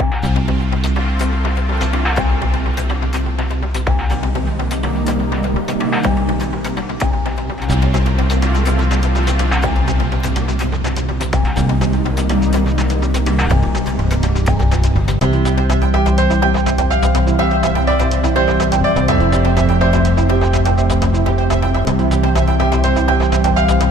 you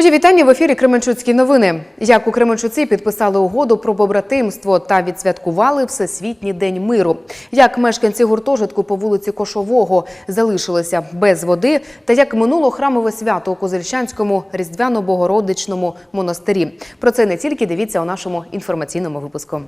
Мої вітання в ефірі Кременчуцькі новини. Як у Кременчуці підписали угоду про побратимство та відсвяткували Всесвітній день миру. Як мешканці гуртожитку по вулиці Кошового залишилися без води, та як минуло храмове свято у Козельщанському різдвяно-богородичному монастирі. Про це не тільки дивіться у нашому інформаційному випуску.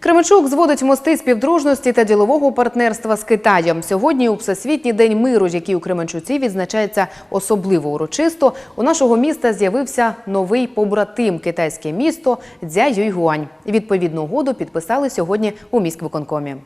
Кременчук зводить мости співдружності та ділового партнерства з Китаєм. Сьогодні у Всесвітній день миру, який у Кременчуці відзначається особливо урочисто. У нашого міста з'явився новий побратим китайське місто Дзя Юйгуань. Відповідну угоду підписали сьогодні у міськвиконкомі.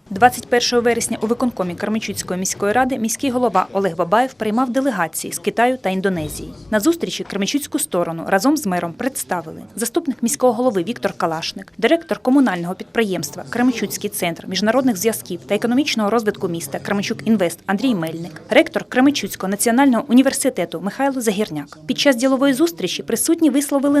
21 вересня у виконкомі Кременчуцької міської ради міський голова Олег Бабаєв приймав делегації з Китаю та Індонезії. На зустрічі Кременчуцьку сторону разом з мером представили заступник міського голови Віктор Калашник, директор комунального підприємства Кременчуцький центр міжнародних зв'язків та економічного розвитку міста Кременчук Інвест Андрій Мельник, ректор Кременчуцького національного університету Михайло Загірняк. Під час ділової зустрічі присутні висловили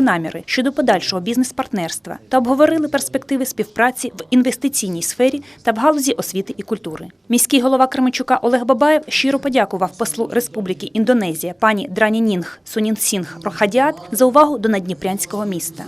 наміри щодо подальшого бізнес-партнерства та обговорили перспективи співпраці в інвестиційній сфері та в галузі освіти і культури. Міський голова Кременчука Олег Бабаєв щиро подякував послу Республіки Індонезія пані Дранінінг Сунінсінг Рохадіат за увагу до надніпрянського міста.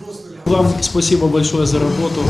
Вам спасибо большое за работу.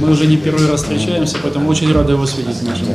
Мы уже не первый раз встречаемся, поэтому очень рады вас видеть в нашем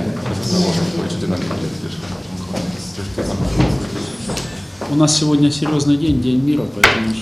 У нас сегодня серьезный день, День мира, поэтому ж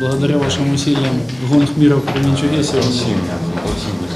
благодаря вашим усилиям гонг мира в Кременчуге сегодня.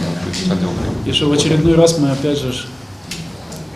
И что в очередной раз мы опять же ж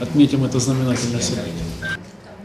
отметим это знаменательное событие.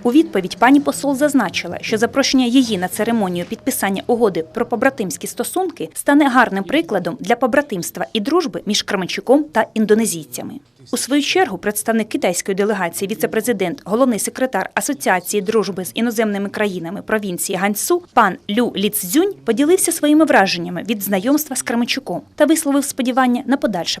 У відповідь пані посол зазначила, що запрошення її на церемонію підписання угоди про побратимські стосунки стане гарним прикладом для побратимства і дружби між Кременчуком та індонезійцями. У свою чергу представник китайської делегації, віцепрезидент, головний секретар Асоціації дружби з іноземними країнами провінції Ганьсу пан Лю Ліцзюнь поділився своїми враженнями від знайомства з Кременчуком та висловив сподівання на подальше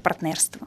партнерство.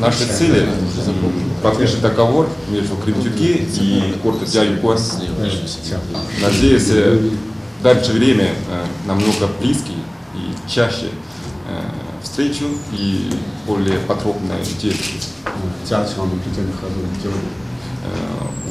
Наши цели – подпишет договор между Кремчуки и Корту Тяюко. Надеюсь, э, дальше время э, намного близкий и чаще э, встречу и более подробные действия.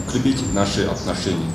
Укрепить наши отношения.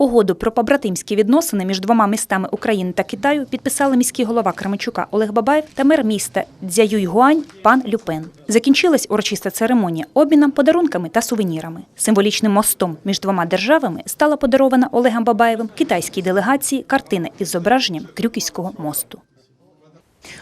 Угоду про побратимські відносини між двома містами України та Китаю підписали міський голова Кременчука Олег Бабаєв та мер міста Дзяюйгуань пан Люпен. Закінчилась урочиста церемонія обміном подарунками та сувенірами. Символічним мостом між двома державами стала подарована Олегом Бабаєвим китайській делегації картина із зображенням Крюківського мосту.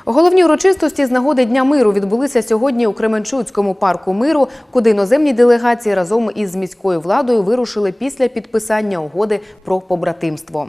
Головні урочистості з нагоди Дня миру відбулися сьогодні у Кременчуцькому парку миру, куди іноземні делегації разом із міською владою вирушили після підписання угоди про побратимство.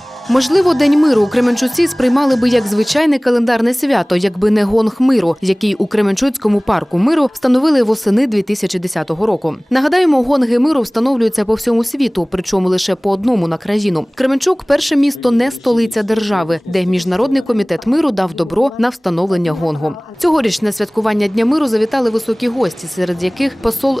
Можливо, День миру у Кременчуці сприймали би як звичайне календарне свято, якби не гонг миру, який у Кременчуцькому парку миру встановили восени 2010 року. Нагадаємо, гонги миру встановлюються по всьому світу, причому лише по одному на країну. Кременчук перше місто не столиця держави, де міжнародний комітет миру дав добро на встановлення гонгу. Цьогоріч на святкування Дня миру завітали високі гості, серед яких посол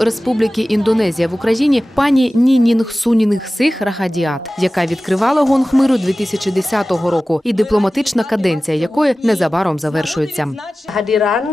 Республіки Індонезія в Україні пані Нінінг Сунінг Сих Рахадіат, яка відкривала гонг миру 2010 року, і дипломатична каденція якої незабаром завершується. Hadiran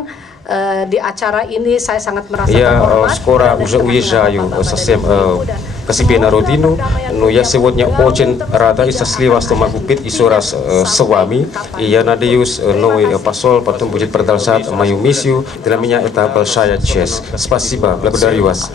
eh, di acara ini saya sangat merasa Я э, terhormat скоро dan уже berterima уезжаю kasih э, kepada совсем Bapak Ibu э, dan к себе на родину, но я сегодня Mudah-mudahan очень рада и счастлива, что могу быть еще раз э, с вами. И я надеюсь, э, новый э, посол потом будет продолжать мою миссию. Для меня это большая честь. Спасибо, благодарю вас.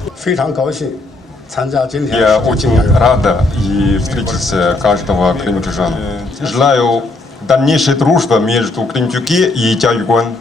Я очень рада и встретиться каждого кримчужана. Желаю дальнейшей дружбы между Кримчуки и Тяюгуан.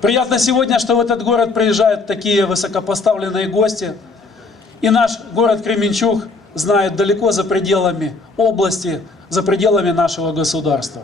Приятно сегодня, что в этот город приезжают такие высокопоставленные гости. И наш город Кременчуг знает далеко за пределами области, за пределами нашего государства.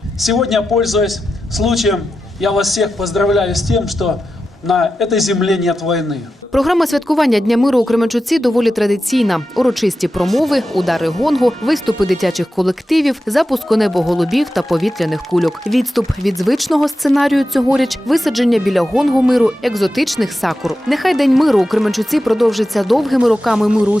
Сегодня, пользуясь случаем, я вас всех поздравляю с тем, что на этой земле нет войны. Програма святкування Дня миру у Кременчуці доволі традиційна. Урочисті промови, удари гонгу, виступи дитячих колективів, запуск небоголубів та повітряних кульок. Відступ від звичного сценарію цьогоріч, висадження біля гонгу миру екзотичних сакур. Нехай День миру у Кременчуці продовжиться довгими роками миру у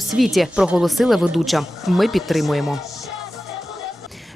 світі, проголосила ведуча. Ми підтримуємо.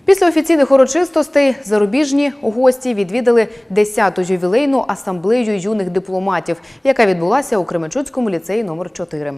Після офіційних урочистостей зарубіжні гості відвідали 10-ту ювілейну асамблею юних дипломатів, яка відбулася у Кременчуцькому ліцеї номер 4.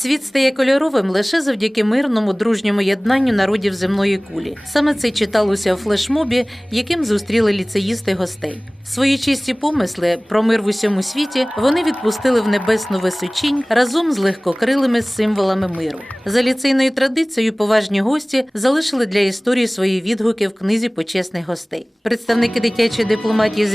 Світ стає кольоровим лише завдяки мирному дружньому єднанню народів земної кулі. Саме це читалося у флешмобі, яким зустріли ліцеїсти гостей. Свої чисті помисли про мир в усьому світі вони відпустили в небесну височінь разом з легкокрилими символами миру. За ліцейною традицією поважні гості залишили для історії свої відгуки в книзі почесних гостей. Представники дитячої дипломатії з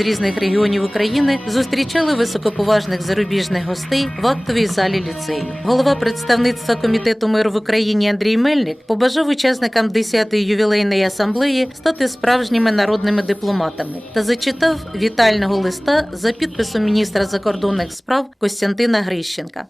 різних регіонів України зустрічали високоповажних зарубіжних гостей в актовій залі ліцею. Голова представництва комітету миру в Україні Андрій Мельник побажав учасникам 10-ї ювілейної асамблеї стати справжніми народними дипломатами та зачитав вітального листа за підписом міністра закордонних справ Костянтина Грищенка.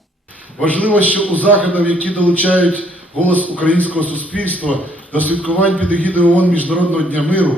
Важливо, що у заходах, які долучають голос українського суспільства до святкувань під егідою ООН Міжнародного дня миру,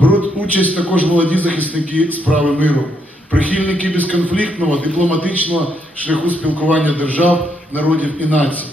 беруть участь також молоді захисники справи миру, прихильники безконфліктного дипломатичного шляху спілкування держав, народів і націй.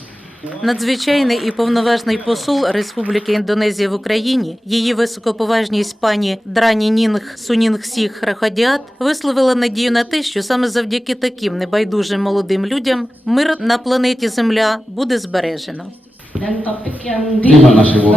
Надзвичайний і повноважний посол Республіки Індонезія в Україні, її високоповажність пані Драні Нінг Сунінгсіх Рахадіат висловила надію на те, що саме завдяки таким небайдужим молодим людям мир на планеті Земля буде збережено.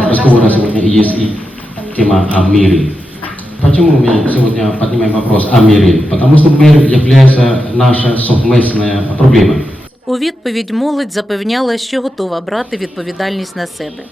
Разговора сегодня и есть и тема о. Почему мы сегодня поднимаем вопрос о мире? Потому что мир является наша совместная проблема. У відповідь молодь запевняла, що готова брати відповідальність на себе.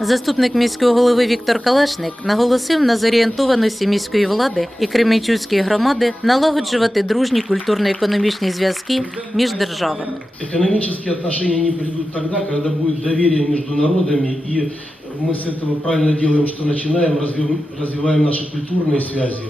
Заступник міського голови Віктор Калашник наголосив на зорієнтованості міської влади і Кременчуцької громади налагоджувати дружні культурно-економічні зв'язки між державами. Экономические отношения не придут тогда, когда будет доверие между народами, и мы с этого правильно делаем, что начинаем, развив- развиваем наши культурные связи,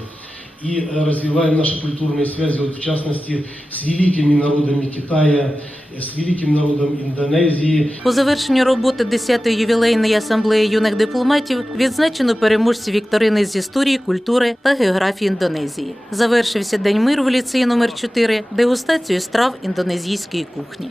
и э, развиваем наши культурные связи, вот в частности, с великими народами Китая, э, с великим народом Индонезии, По завершенню роботи 10-ї ювілейної асамблеї юних дипломатів відзначено переможців вікторини з історії, культури та географії Індонезії. Завершився День миру в ліцеї номер 4 дегустацією страв індонезійської кухні.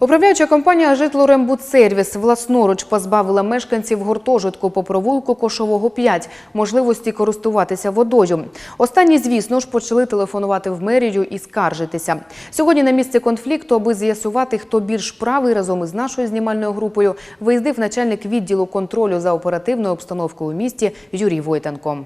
Управляюча компанія «Житлорембудсервіс» власноруч позбавила мешканців гуртожитку по провулку Кошового 5 можливості користуватися водою. Останні, звісно ж, почали телефонувати в мерію і скаржитися. Сьогодні на місце конфлікту, аби з'ясувати, хто більш правий разом із нашою знімальною групою, виїздив начальник відділу контролю за оперативною обстановкою у місті Юрій Войтенко.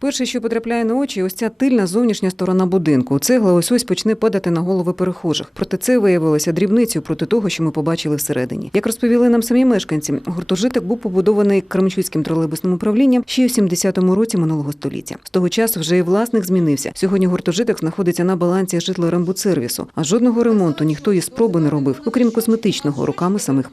Перше, що потрапляє на очі, ось ця тильна зовнішня сторона будинку. Цегла ось ось почне падати на голови перехожих. Проте це виявилося дрібницею проти того, що ми побачили всередині. Як розповіли нам самі мешканці, гуртожиток був побудований Кременчуцьким тролейбусним управлінням ще у 70-му році минулого століття. З того часу вже і власник змінився. Сьогодні гуртожиток знаходиться на балансі житлорембудсервісу, а жодного ремонту ніхто і спроби не робив, окрім косметичного руками самих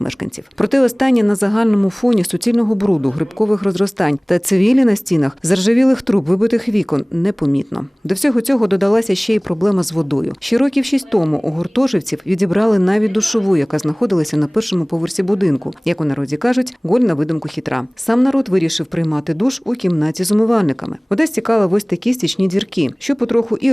мешканців. Проте останнє на загальному фоні суцільного бруду, грибкових розростань та цивілі на стінах заржавілих труб, вибитих вікон непомітно. До всього цього додалася ще й проблема з водою. Ще років шість тому у гуртоживців відібрали навіть душову, яка знаходилася на першому поверсі будинку. Як у народі кажуть, голь на видумку хитра. Сам народ вирішив приймати душ у кімнаті з умивальниками. Вода стікала в ось такі стічні дірки, що потроху і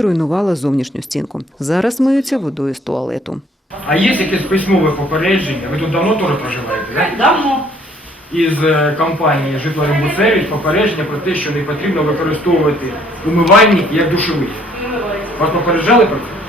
руйнувала зовнішню стінку. Зараз миються водою з туалету. А є якесь письмове попередження? Ви тут давно теж проживаєте, так? Давно Із е, компанії «Житлорембудсервіс» попередження про те, що не потрібно використовувати умивальник як душовий. Вас попереджали про це?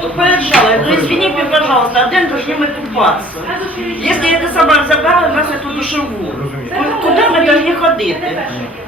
Попереджали, ну извините, пожалуйста, один должны мы купаться. Если это собак забрали, у нас эту душеву. Куда мы должны ходити?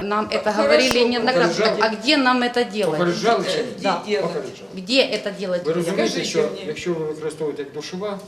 Нам это говорили неоднократно. А где нам это делать? Попереджали чи ні? Да. Попереджали. Где это делать? Ви розумієте, що якщо ви використовуєте як душова,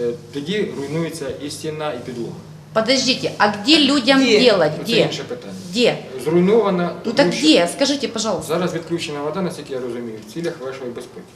е, тоді руйнується і стіна, і підлога. Подождите, а где людям Где? делать? Це Где? інше питання. Где? Зруйнована. Ну тому так що где? Скажите, пожалуйста. Зараз відключена вода, наскільки я розумію, в цілях вашої безпеки.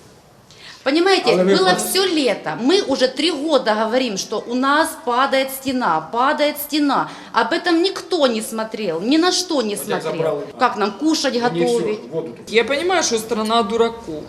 Понимаете, Але ви было пос- все лето. Мы уже три года говорим, что у нас падает стена, падает стена. Об этом никто не смотрел, ни на что не смотрел. Как нам кушать готовить? Я понимаю, что страна дураков.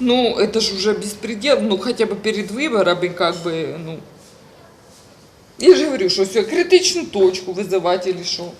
Ну, это же уже беспредел, ну, хотя бы перед выборами, как бы, ну... Я же говорю, что все, критичную точку вызывать или что.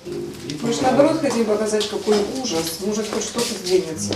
Мы же наоборот хотим показать, какой ужас. Может, хоть что-то сдвинется.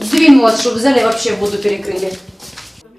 Сдвинулось, чтобы взяли вообще воду перекрыли.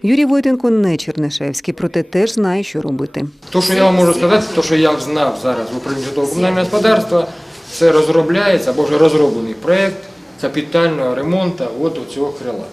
Юрій Войтенко не Чернишевський, проте теж знає, що робити. То, що я вам можу сказати, то, що я знав зараз в управлінні житлового комунального господарства, це розробляється або вже розроблений проєкт капітального ремонту от цього крила.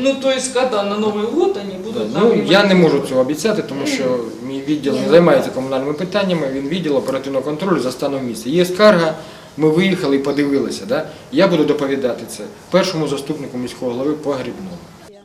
Ну, то есть, когда на Новый год они будут нам Ну, я не можу цього обіцяти, тому що мій відділ не займається комунальними питаннями, він відділ оперативного контролю за станом місця. Є скарга, ми виїхали і подивилися. Да? Я буду доповідати це першому заступнику міського голови Погрібному.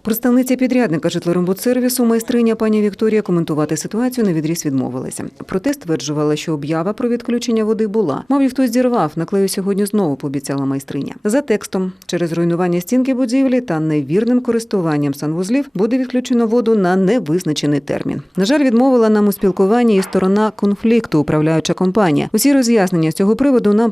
Представниця підрядника житлорембудсервісу майстриня пані Вікторія коментувати ситуацію на відріз відмовилася. Проте стверджувала, що об'ява про відключення води була. Мов і хтось зірвав, наклею сьогодні знову пообіцяла майстриня. За текстом, через руйнування стінки будівлі та невірним користуванням санвузлів буде відключено воду на невизначений термін. На жаль, відмовила нам у спілкуванні і сторона конфлікту, управляюча компанія. Усі роз'яснення з цього приводу нам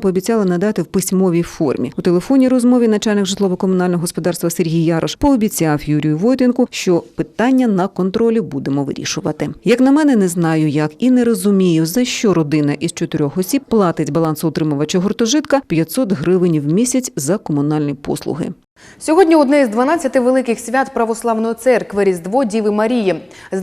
пообіцяли надати в письмовій формі. У телефонній розмові начальник житлово-комунального господарства Сергій Ярош пообіцяв Юрію Войтенку, що питання на контролі будемо вирішувати. Як на мене, не знаю як і не розумію, за що родина із чотирьох осіб платить балансоутримувачу гуртожитка 500 гривень в місяць за комунальні послуги. Сьогодні одне із 12 великих свят Православної церкви Різдво Діви Марії. З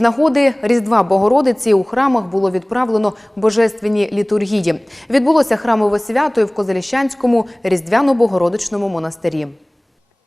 нагоди Різдва Богородиці у храмах було відправлено божественні літургії. Відбулося храмове свято і в Козеліщанському різдвяно-богородичному монастирі.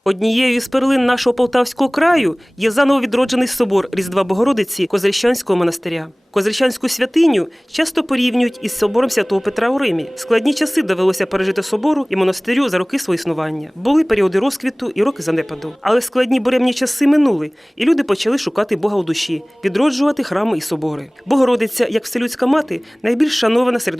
Однією із перлин нашого Полтавського краю є заново відроджений собор Різдва Богородиці Козельщанського монастиря. Козельщанську святиню часто порівнюють із собором святого Петра у Римі. Складні часи довелося пережити собору і монастирю за роки свого існування. Були періоди розквіту і роки занепаду. Але складні буремні часи минули, і люди почали шукати Бога у душі, відроджувати храми і собори. Богородиця, як вселюдська мати, найбільш шанована серед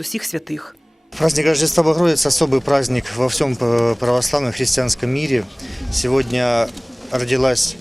усіх святих. Праздник Рождества Богородицы – особый праздник во всем э, православном христианском мире. Сегодня родилась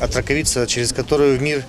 отраковица, через которую в мир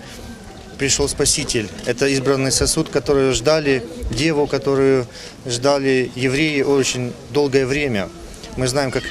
пришел Спаситель. Это избранный сосуд, который ждали Деву, которую ждали евреи очень долгое время. Мы знаем, как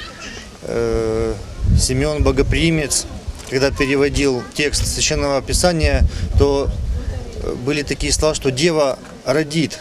э, Симеон Богоприимец, когда переводил текст Священного Писания, то э, были такие слова, что Дева родит.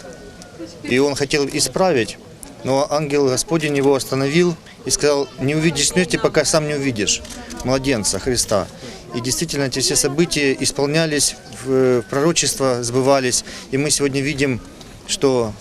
И он хотел исправить, но ангел Господень его остановил и сказал, не увидишь смерти, пока сам не увидишь младенца Христа. И действительно эти все события исполнялись, пророчества сбывались. И мы сегодня видим, что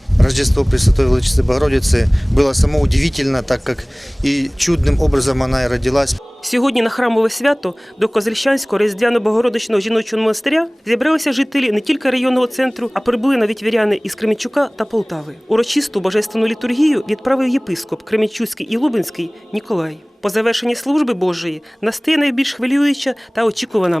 Рождество Пресвятой Владычицы Богородицы было само удивительно, так как и чудным образом она и родилась. Сьогодні на храмове свято до Козельщанського різдвяно-богородичного жіночого монастиря зібралися жителі не тільки районного центру, а прибули навіть віряни із Кременчука та Полтави. Урочисту божественну літургію відправив єпископ Кременчуцький і Лубенський Ніколай. По завершенні служби Божої настає найбільш хвилююча та очікувана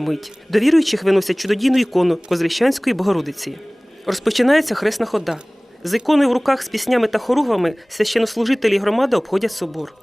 мить. До віруючих виносять чудодійну ікону Козельщанської Богородиці. Розпочинається хресна хода. З іконою в руках з піснями та хоругвами священнослужителі і громада обходять собор.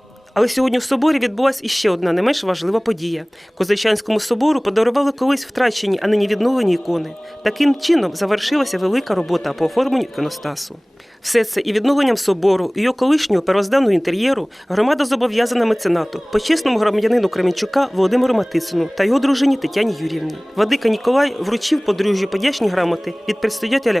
Але сьогодні в соборі відбулася іще одна не менш важлива подія. Козачанському собору подарували колись втрачені, а нині відновлені ікони. Таким чином завершилася велика робота по оформленню іконостасу. Все це і відновленням собору, і його колишнього первозданного інтер'єру громада зобов'язана меценату, почесному громадянину Кременчука Володимиру Матицину та його дружині Тетяні Юрівні. Владика Ніколай вручив подружжю подячні грамоти від предстоятеля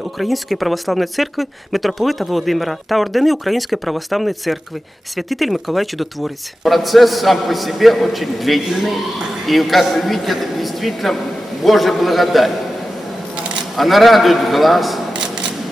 Української православної церкви митрополита Володимира та ордени Української православної церкви, святитель Миколай Чудотворець. Процесс сам по себе очень длительный, и, как вы видите, это действительно Божья благодать. Она радует глаз,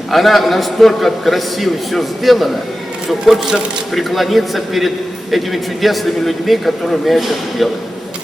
она настолько красиво все сделано, что хочется преклониться перед этими чудесными людьми, которые умеют это делать.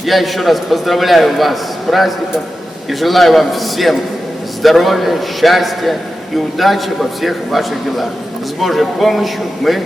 Я еще раз поздравляю вас с праздником и желаю вам всем здоровья, счастья и удачи во всех ваших делах. С Божьей помощью мы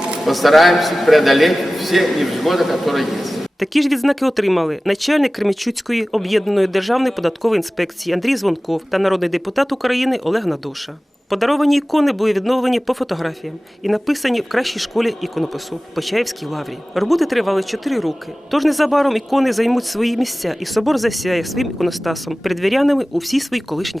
постараемся преодолеть все невзгоды, которые есть. Такі ж відзнаки отримали начальник Кремічуцької об'єднаної державної податкової інспекції Андрій Звонков та народний депутат України Олег Надоша. Подаровані ікони були відновлені по фотографіям і написані в кращій школі іконопису Почаївській лаврі. Роботи тривали 4 роки. Тож незабаром ікони займуть свої місця, і собор засяє своїм іконостасом перед вірянами у всій своїй колишній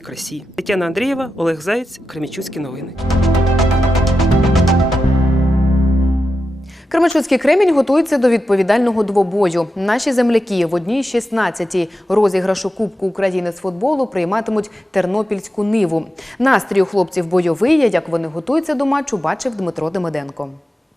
красі. Тетяна Андрієва, Олег Заєць, Кремічуцькі новини. Кременчуцький кремінь готується до відповідального двобою. Наші земляки в одній 16-й розіграшу Кубку України з футболу прийматимуть тернопільську ниву. Настрій у хлопців бойовий, як вони готуються до матчу, бачив Дмитро Демиденко.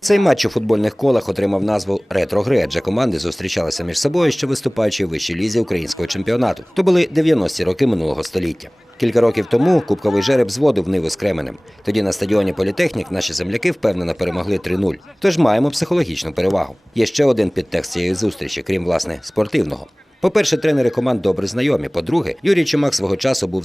Цей матч у футбольних колах отримав назву ретро-гри, адже команди зустрічалися між собою, що виступаючи у вищій лізі українського чемпіонату. То були 90-ті роки минулого століття. Кілька років тому кубковий жереб зводив ниву з Кременем. Тоді на стадіоні Політехнік наші земляки впевнено перемогли 3-0. Тож маємо психологічну перевагу. Є ще один підтекст цієї зустрічі, крім власне спортивного. По-перше, тренери команд добре знайомі. По-друге, Юрій Чумак свого часу був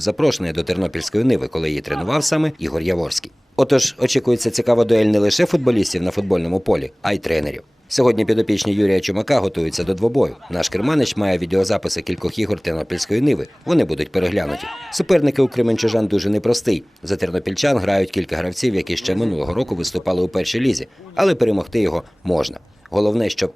запрошений до Тернопільської ниви, коли її тренував саме Ігор Яворський. Отож, очікується цікава дуель не лише футболістів на футбольному полі, а й тренерів. Сьогодні підопічні Юрія Чумака готуються до двобою. Наш керманич має відеозаписи кількох ігор Тернопільської ниви. Вони будуть переглянуті. Суперники у Кременчужан дуже непростий. За тернопільчан грають кілька гравців, які ще минулого року виступали у першій лізі, але перемогти його можна. Головне, щоб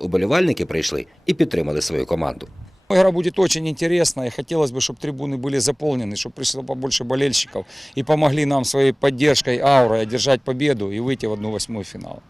уболівальники прийшли і підтримали свою команду. Игра будет очень интересная, и хотелось бы, чтобы трибуны были заполнены, чтобы пришло побольше болельщиков и помогли нам своей поддержкой, аурой одержать победу и выйти в 1-8 финала.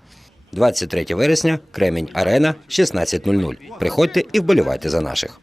23 вересня, Кремінь Арена, 16.00. Приходьте і вболівайте за наших.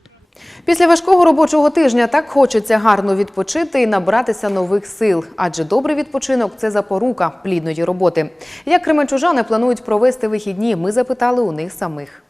Після важкого робочого тижня так хочеться гарно відпочити і набратися нових сил, адже добрий відпочинок це запорука плідної роботи. Як кременчужани планують провести вихідні, ми запитали у них самих.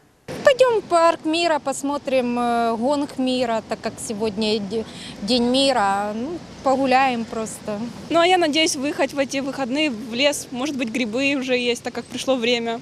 Пойдем в парк мира, посмотрим э, гонг мира, так как сегодня де- День мира. Ну, погуляем просто. Ну а я надеюсь выехать в эти выходные в лес. Может быть, грибы уже есть, так как пришло время.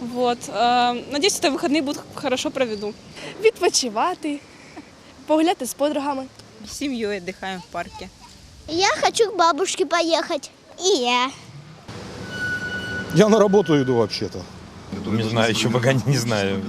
Вот. Э, Надеюсь, что выходные будут хорошо проведу. Відпочивати, погуляти з подругами. С семьей отдыхаем в парке. Я хочу к бабушке поехать. И я. Я на работу иду вообще-то. Не знаю, еще пока не знаю.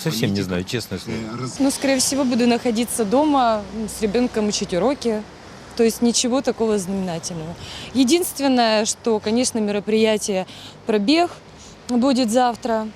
Совсем не знаю, честное слово. Ну, скорее всего, буду находиться дома, с ребенком учить уроки. То есть ничего такого знаменательного. Единственное, что, конечно, мероприятие пробег будет завтра.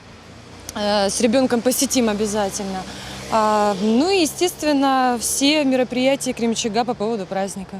Э, С ребенком посетим обязательно. Ну и, естественно, все мероприятия Кремчуга по поводу праздника.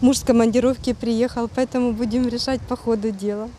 Муж с командировки приехал, поэтому будем решать по ходу дела.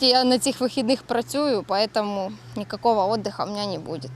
Я на этих выходных працюю, поэтому никакого отдыха у меня не будет.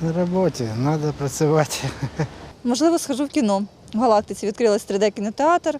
На роботі, треба працювати. Можливо, схожу в кіно. В Галактиці відкрилась 3D-кінотеатр.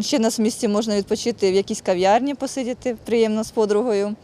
Ще в нас в місті можна відпочити в якійсь кав'ярні, посидіти приємно з подругою.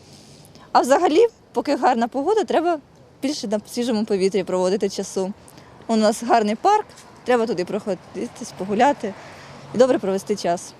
А взагалі, поки гарна погода, треба більше на свіжому повітрі проводити часу. У нас гарний парк, треба туди проходитись, погуляти і добре провести час.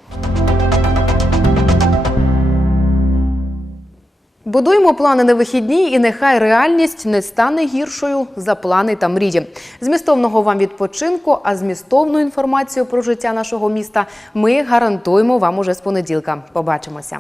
Будуємо плани на вихідні, і нехай реальність не стане гіршою за плани та мрії. Змістовного вам відпочинку, а змістовну інформацію про життя нашого міста ми гарантуємо вам уже з понеділка. Побачимося.